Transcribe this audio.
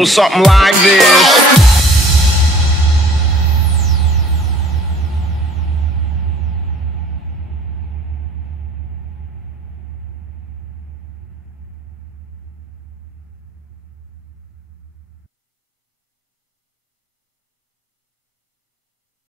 Little something like this.